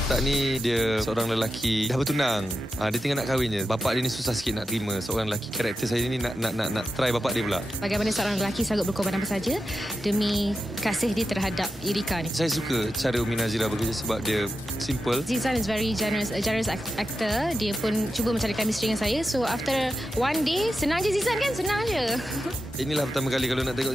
watak ni dia seorang lelaki dah bertunang. Ha, dia tinggal nak kahwin je. Bapak dia ni susah sikit nak terima seorang lelaki. Karakter saya ni nak nak nak, nak try bapak dia pula. Bagaimana seorang lelaki sanggup berkorban apa saja demi kasih dia terhadap Irika ni. Saya suka cara Umi Nazira bekerja sebab dia simple. Zizan is very generous, a generous actor. Dia pun cuba mencari chemistry dengan saya. So after one day, senang je Zizan kan? Senang je. Inilah pertama kali kalau nak tengok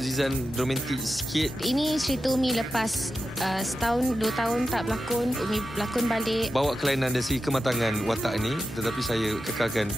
Zizan romantik sikit. Ini cerita Umi lepas uh, setahun, dua tahun tak berlakon. Umi berlakon balik. Bawa kelainan dari segi kematangan watak ini tetapi saya kekalkan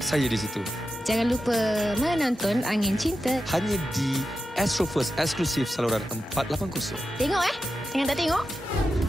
saya di situ. Jangan lupa menonton Angin Cinta. Hanya di Astro First eksklusif saluran 480. Tengok eh. Jangan tak tengok.